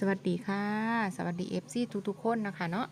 สวัสดีค่ะ สวัสดีเอฟซีทุกๆคนนะคะเนาะ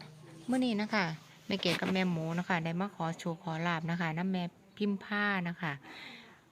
เมื่อนี้นะคะแม่เก๋กับแม่หมูนะคะได้มาขอโชว์ขอลาบนะคะน้ำแม่พิมพ์ผ้านะคะ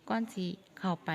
ก้อนสีเข้าไป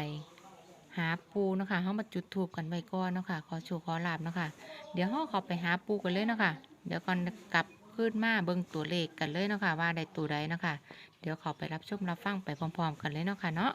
หาปูนะคะเขามาจุดทูบกันไว้ก่อนนะคะขอโชว์ขอลาบนะคะเดี๋ยวเขาเข้าไปหาปูกันเลยนะคะเดี๋ยวก่อนกลับขึ้นมาเบิ่งตัวเลขกันเลยนะคะว่าได้ตัวใดนะคะเดี๋ยวเขาไปรับชมรับฟังไปพร้อมๆ กันเลยเนาะค่ะเนาะ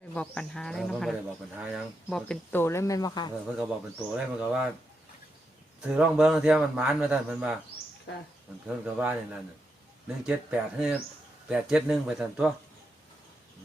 ไปบอกปัญหาเอเลยอเนาะเพิ่นค่ะบ่ได้บอกปัญหาหยังบอกเป็นตัวเลยแม่นบ่ค่ะ เออเพิ่นก็บอกเป็นตัวเลยมันก็ว่าถือร่องเบิ่งเที่ยมันหมานมาท่านเพิ่นว่าค่ะมันเพิ่นก็ว่าอย่างนั้น178ให้871ไปท่านตัว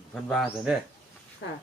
เพิ่นว่าซั่นเด้ค่ะ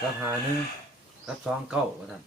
กับหาหนึ่งกับสองเก้าว่าท่าน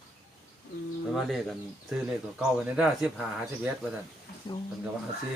อืมเพิ่นว่าเลขกันซื้อเลขตัวเก่าไว้ในเด้อ15 51ว่าท่านเพิ่นก็ว่าซี่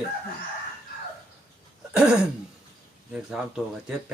เลขสามตัวก็781เ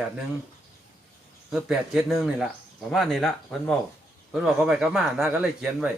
ออ871นี่ล่ะประมาณนี้ล่ะเพิ่นบอกเพิ่นบอกเขาไปกลับมานะก็เลยเขียนไว้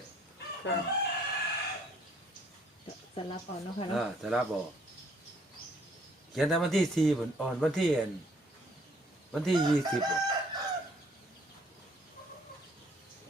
ค่ะจะรับเอาเนาะค่ะเออจะรับบอกเขียนแต่วันที่สี่ผลอ่อนวันที่เอ็นวันที่ยี่สิบ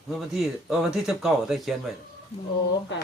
เมื่อวันที่เออวันที่สิบเก้าได้เขียนไว้โอ้ค่ะ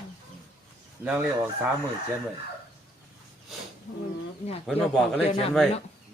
แล้วเรียกออกสามมือเขียนไว้ อืมเพิ่นมาบอกก็เลยเขียนไว้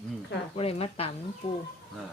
อืมค่ะบ่ได้มาตามน้ำปูอ่า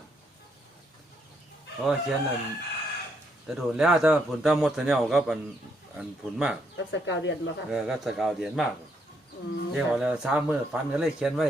เพราะว่าเขียนอันแต่โดนแล้วแต่ผลตามหมดสัญญากับอันอันผลมากรักษาการเรียนมาค่ะเออก็สกาวเดียนมากอืมเรียกว่าแล้วสามมือฟันก็เลยเขียนไว้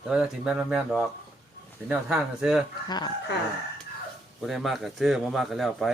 แต่ว่าถึงแม่นว่าแม่นดอกเป็นแนวทางกันเสื้อค่ะ ค่ะบ่ได้มากกับซื้อมามากกันแล้วไป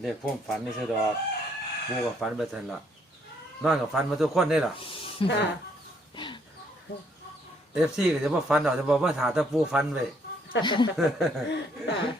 เรียกพวกฝันนี่ใช่ดอกหมูกับฝันไปทันละนอนกับฝันมาทุกคนนี่ล่ะ ค่ะ เอฟซีก็จะบ่ฝันดอกจะบอกว่าถาแตะปูฝันไว้ ค่ะ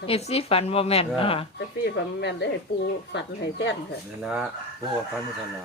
เอฟซีฝันบ่แม่นเนาะค่ะแท็กซี่ผมแม่นได้ให้ปูฝันให้แต้นค่ะนี่ละปูกับฝันไม่ทันละ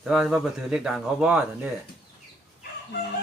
แต่ว่าว่าไปถือเลขดังเขาบ่ทันนี่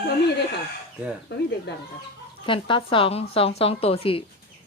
บ่มีเด้อค่ะเด้อบ่มีเด็กดังค่ะกันตัดสองสองสองตัวสิ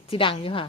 สิดังอยู่ค่ะ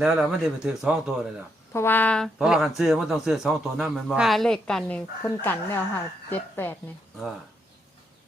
แล้วแล้วมันได้ไปถือสองตัวเลยล่ะเพราะว่าเพราะว่าคันซื้อมันต้องซื้อสองตัวนั่นมันบ่ค่าเลขกันนี่เพิ่นกันแล้วค่ะ78เนี่ยอ่า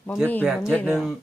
บ่เจ็ดมีแปดบ่มีเจ็ดหนึ่งแล้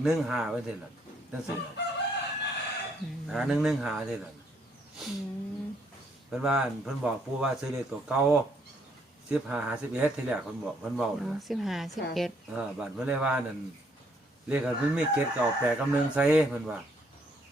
วหนึ่งห้าไว้เท่านั้นนั่นสิอืม หาหนึ่งหนึ่งหาเท่านั้นอืมเพิ่นว่าเพิ่นบอกปู่ว่าซื้อเลขตัวเก่าสิบห้าหาสิบเอ็ดทีแรกเพิ่นบอกเพิ่นเว้าอ๋อนะ15 11เออบัดเพิ่นเลยว่านั่นเลขกันเพิ่นมีเกตเก่าแปดกำหนึงใส่เพิ่นว่า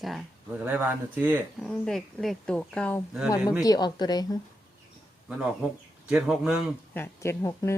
จ้ะเพิ่นก็เลยว่านั่นสิเลขเลขตัวเก่าเออหมดเลขเมื่อมีกี้ออกตัวใดฮะมันออกหกเจ็ดหกหนึ่งจ้ะ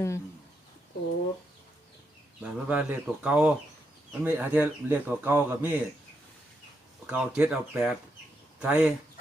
761โอ้บัดเพิ่นว่าเลขตัวเก่ามันมีอาเทียเลขตัวเก่ากับมี เก่าเจ็ดเอาแปดใส่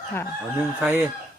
ค่ะเอาหนึ่งใส่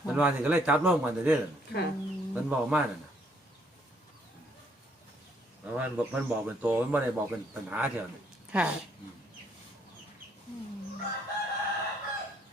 เพิ่นว่าสิก็เลยจับร่วมกันเด้อค่ะเพิ่นบอกมานั่นน่ะเพราะว่าเพิ่นบอกเป็นโตเพิ่นบ่ได้บอกเป็นปัญหาเท่านี้ค่ะ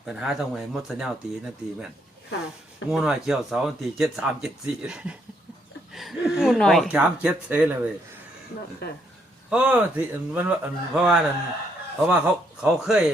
ปัญหาต้องให้หมดสัญญาณตีนั่นตีแม่นค่ะ งูน้อยเกี่ยวเสาตีเจ็ดสามเจ็ดสี่งูหน่อยออกสามเจ็ดเซ่เลยเว้ยเนาะค่ะ โอ้ที่มันว่าเพราะว่านั่นเพราะว่าเขาเขาเคย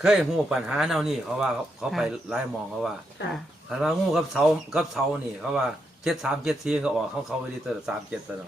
เห็นเคยหูปัญหาแนวนี้เขาว่าเขาเขาไปไล่มองเขาว่าค่ะ คันว่างูกับเสากับเสานี่เขาว่าเจ็ดสามเจ็ดสี่ก็ออกเขาเขาไปดีตัวสามเจ็ดตัวนะ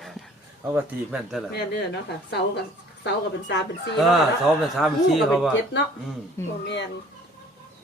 เขาก็ตีแม่นเท่าไหร่แม่นเด้อเนาะค่ะ เสากับเสากับเป็นสามเป็นสี่เออเนาะเสาเป็นสามเป็นสี่งูก็เขาเป็นว่าเจ็ดเนาะอืมอืมบ่แม่น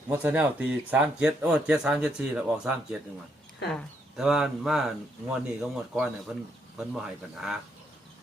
หมดสัญญาณตีสามเจ็ดโอ้เจ็ดสามเจ็ดสี่แล้วออกสามเจ็ดหนึ่งวันค่ะ แต่ว่ามางวดนี้ก็งวดก้อนเนี่ยเพิ่นเพิ่นบ่ให้ปัญหา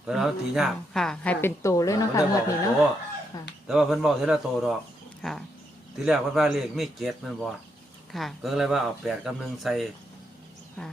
เพิ่นเอาตียากค่ะ ให้เป็นตัวเลยเนาะค่ะพิ่งวดได้นี้บอกเนาะว่าค่ะแต่ว่าเพิ่นบอกทีละโตดอก ค่ะ ทีแรกเพิ่นว่าเลขมีเจ็ดแม่นบ่ค่ะ เพิ่นก็เลยว่าเอาแปดกับหนึ่งใส่ค่ะ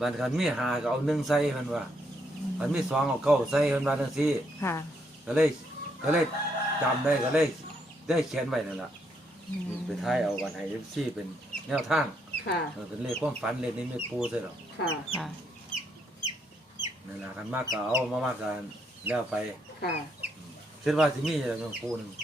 บัดคันมีห้าก็เอาหนึ่งใส่เพิ่นว่าคันมีสองเอาเก้าใส่เพิ่นว่าจังซี่ ค่ะก็เลยก็เลยจำได้ก็เลยได้เขียนไว้นั่นล่ะไปท้ายเอากันให้ FC เป็นแนวทางค่ะ เออเป็นเลขความฝันเลขนิมิตปูซื่อดอกค่ะ ค่ะ นั่นล่ะคันมากก็เอามามากกันแล้วไปค่ะ คิดว่าสิมีอย่างปูหนึงหนู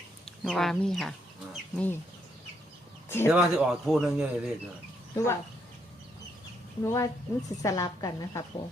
ว่ามีค่ะอ่ามีเดี๋ยวว่าที่ออกคู่นึงเยอะเลยเด้อหนูว่าหนูว่ามันสิสลับกันนะคะพ่อ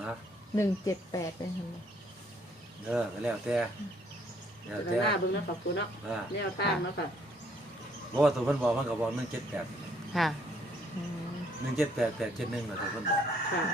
ฮะหนึ่งเจ็ดแปดเป็นยังไงเออก็แล้วแต่แล้วแต่แต่หน้าเบิ่งเนาะขอบคุณเนาะอ่าแนวทางเนาะค่ะเพราะว่าตัวเพิ่นบอกมันก็บอกหนึ่งเจ็ดแปดค่ะอืมหนึ่งเจ็ดแปดแปดเจ็ดหนึ่งนะตัวเพิ่นบอกค่ะ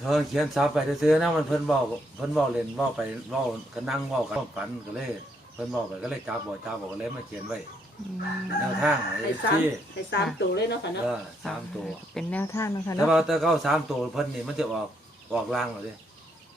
เออเขียนซับไปซื้อๆนะมันเพิ่นบอกเพิ่นบอกเล่นบอกไปบอกก็นั่งบอกกันฝันก็เลยเพิ่นบอกไปก็เลยจับบอกจับบอกก็เลยมาเขียนไว้อืมแนวทางไอ้ให้สามที่ให้สามตัวเลยเนาะค่ะเอเนาะอสามตัวเป็นแนวทางนะคะแต่เนาะว่าแต่เขาสามตัวเพิ่นนี่มันจะออกออกล่างเหรอเด้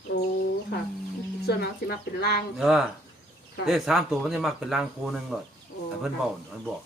โอ้ค่ะ ส่วนมากสิมักเป็นล่างเออค่ะเลขสามตัวมันจะมักเป็นล่างคูหนึงหมดโอ้แต่เพิ่นบอกเพิ่นบอก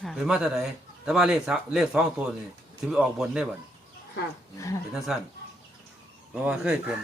ค่ะเป็นมาแต่ไหนแต่ว่าเลขสามเลขสองตัวนี่สิไปออกบนได้บ่ค่ะเป็นจังซั่นเพราะว่าเคยเป็น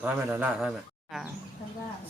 ถอยแม่นล่ะถอยแม่ ค่ะ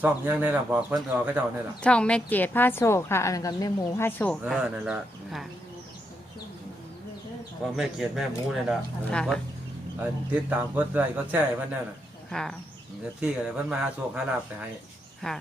ซ่อมยังได้ล่ะบอกเพิ่นออกเขาเจ้าได้ล่ะช่องแม่เกดผ้าโชคค่ะอันนั้นกับแม่หมูผ้าโชคเอค่ะอนั่นล่ะค่ะว่าแม่เกียรติแม่หมูนี่ล่ะเออค่ะ กดเอ่อติดตามกดไลค์กดแชร์ให้เพิ่นแน่น่ะค่ะเดี๋ยวที่ก็ได้เพิ่นมาหาโชคหาลาภไปให้ค่ะ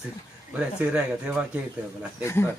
ซื้อบ่ได้ซื้อได้ก็ถือว่าเก่งเติบละเด็กเพิ่น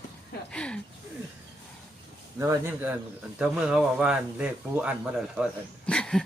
แล้ววันนี้ก็อันเจ้ามือเขาบอกว่าเลขปูอันมาได้แล้วว่าซั่น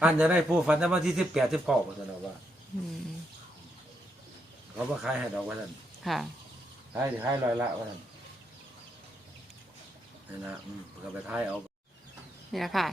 อันจะได้ปูฟันได้มาที่18 19ว่าซั่นเนาะว่า อืมเขาบ่ขายให้ดอกว่าซั่นค่ะ ขายสิขายร้อยละว่าซั่นนั่นล่ะอืมก็ไปขายเอา นี่นะคะ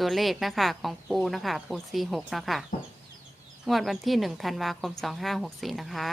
ตัวเลขนะคะของปูนะคะ ปูซีหกนะคะงวดวันที่หนึ่งธันวาคมสองห้าหกสี่นะคะ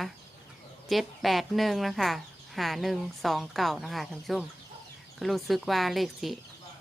เจ็ดแปดหนึ่งนะคะหาหนึ่งสองเก่านะคะท่านผู้ชมก็รู้สึกว่าเลขสี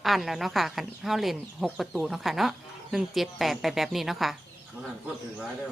อันแล้วเนาะค่ะคันเข้าเล่นหกประตูเนาะค่ะเนาะหนึ่งเจ็ดแปดไปแบบนี้เนาะค่ะ มันนั่นพูดถึงหลายแล้ว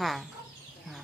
ค่ะค่ะ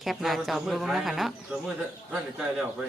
แคปหน้าจอดูบ้างนะคะเนาะตัวมือท่านใกล้แล้วไป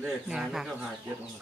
เลขขายมันก็หาเจ็ดองค์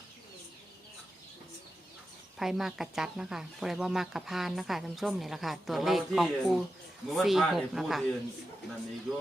ไพ่มากกระจัดนะคะผู้ใดว่ามากกระพานนะคะท่านผู้ชมเนี่ยแหละค่ะ ตัวเลขของปูเมื่อวันสี่พระหนี่กนะผู้คะที่นั่นอีกอยู่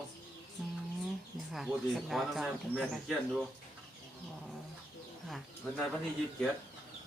อืมนะคะผู้ที่แคปขหอน้าจอน้ำไว้แม่ดูแม่กันตะเคียนอยู่อ๋อค่ะเพิ่นนัดวันที่ยี่สิบเจ็ด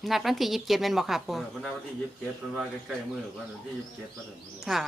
นัดวันที่ยี่สิบเจ็ดเป็นบอกค่ะเอปูอเพิ่นนัดวันที่ยี่สิบเจ็ดเพิ่นว่าใกล้ๆมื้อวันที่ยี่สิบเจ็ดว่าซั่นค่ะ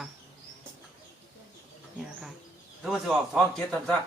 นี่แหละค่ะแล้วมันสิออกสองเจ็ดซั่นซะ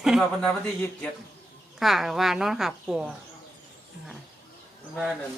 เพิ่นว่าเพิ่นนัดวันที่ยี่สิบเจ็ดค่ะวานโน้นค่ะปูนะคะเพิ่นว่านั่น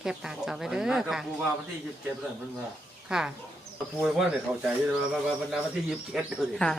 แคปหน้าจอไว้เด้พิ่นอนัดกับค่ะผู้ว่าวันที่ยี่สิบเจ็ดซั่นเพิ่นว่าค่ะผู้ว่าเนี่ยเข้าใจอยู่ว่าว่าว่าเพิ่นนัดวันที่ยี่สิบเจ็ดอยู่ดิค่ะ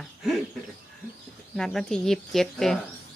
นัดวันที่ยี่สิบเจ็ดเอเลยอค่ะ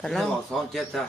ก็ก็ลลองออกสองเจ็ดจ้ะ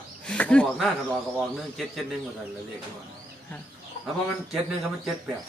พอออกหน้ากันออกก็ออกหนึ่งเจ็ดเจ็ดหนึ่งหมดเลยเลขมันค่ะแล้วพอมันเจ็ดหนึ่งก็มันเจ็ดแปด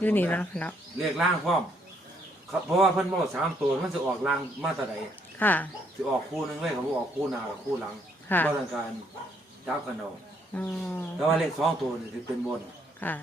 อยู่นี่แล้วนะคะเนาะเลขล่างพร้อมครับเพราะว่าเพิ่นบอกสามตัวมันจะออกล่างมาตราใดค่ะ จะออกคู่หนึงเลยเขาบอกออกคู่หน้ากับคู่หลังค่ะ เพราะทางการจับกันเอาอืมแต่ว่าเลขสองตัวนี่สิเป็นบน ค่ะ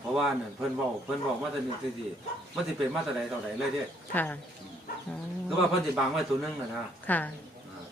เพราะว่านั่นเพิ่นบอกเพิ่นบอกมาตราหนึ่งสี่สี่มันสิเป็นมาตราใดต่อใดเลยเด้ค่ะอืมก็ว่าเพิ่นสิบังไว้ตัวหนึงนะนะค่ะ อ่า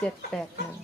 เจ็ดแปดหนึ่ง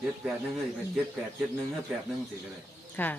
เจ็ดแปดหนึ่งก็สิเป็นเจ็ดแปดเจ็ดหนึ่งก็แปดหนึ่งสิก็เลยค่ะ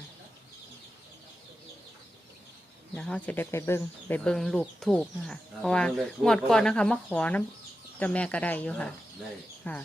แล้วเขาจะได้ไปเบิ้งไปเบิ้งรูปถูกนะคะเพราะว่างวดก่อนนะคะมาขอน้ำเจ้าแม่ก็ได้อยู่ค่ะได้ค่ะ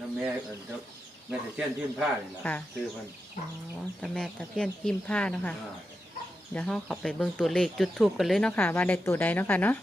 น้ำแม่เอิ้นเจ้าแม่ตะเคียนพิมพ์ผ้านี่ล่ะค่ะชื่อเพิ่นอ๋อเจ้าแม่ตะเพียนพิมพ์ผ้าเนาะคะอ่าเดี๋ยวเขาเขอไปเบิ้งตัวเลขจุดทูบกันเลยเนาะค่ะ ว่าได้ตัวใดเนาะค่ะเนาะ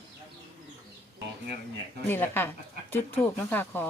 นี่แหละค่ะ จุดทูบเนาะค่ะขอ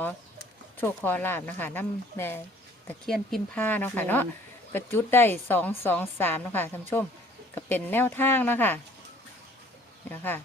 โชคขอลาบนะคะน้ำแม่ตะเคียนพิมพ์ผ้าเนาะค่ะเนาะก็จุดได้สองสองสามเนาะค่ะท่านผู้ชมก็เป็นแนวทางเนาะค่ะเนี่ยค่ะ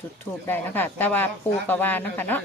จุดทูบได้เนาะคะแต่ว่าปูกะว่าเนาะค่ะเนาะ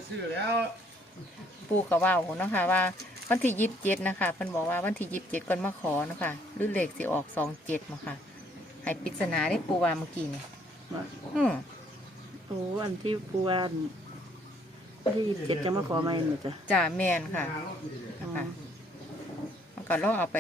ปูกะว่าเนาะค่ะว่าวันที่ยิบเจ็ดนะคะเพิ่นบอกว่าวันที่ยิบเจ็ดก่อนมาขอเนาะค่ะหรือเลขสิออกสองเจ็ดเนาะค่ะให้ปริศนาได้ปูว่าเมื่อกี้นี่อืมโอ้อันที่ผู้ว่า อันที่ยี่สิบเจ็ดจะมาขอใหม่เนี่ยจ้ะจ่าแมนค่ะนะคะมันก็ลองเอาไป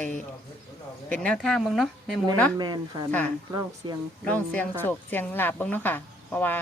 เป็นแนวทางเบ้างเนาะแม่หมูเนาะ แมนๆค่ะค่ะแม่นลองเสียงลองเสียงโศกเสียงลาบเบ้างเนาะค่ะ เพราะว่า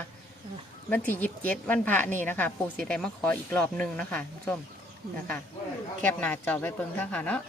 วันที่ยิบเจ็ดวันพระนี่นะคะ ปูสีได้มาขออีกรอบหนึ่งนะคะท่านผู้ชมนะคะ แคปหน้าจอไว้เบิ่งเท่าค่ะเนาะ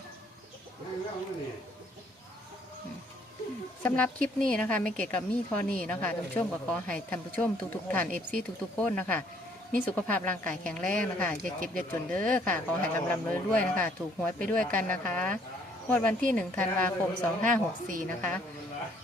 สำหรับคลิปนี้นะคะไม่เกี่ยวกับมีเทอนี้นะคะท่านผู้ชมก็ขอให้ท่านผู้ชมทุกๆท่านเอฟซีทุกๆคนนะคะ มีสุขภาพร่างกายแข็งแรงนะคะอย่าเจ็บอย่าจนเด้อค่ะ ขอให้ลำลำเลยด้วยนะคะ ถูกหวยไปด้วยกันนะคะงวดวันที่ 1 ธันวาคม 2564 นะคะ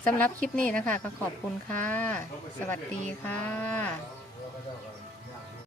สำหรับคลิปนี้นะคะ ก็ขอบคุณค่ะ สวัสดีค่ะ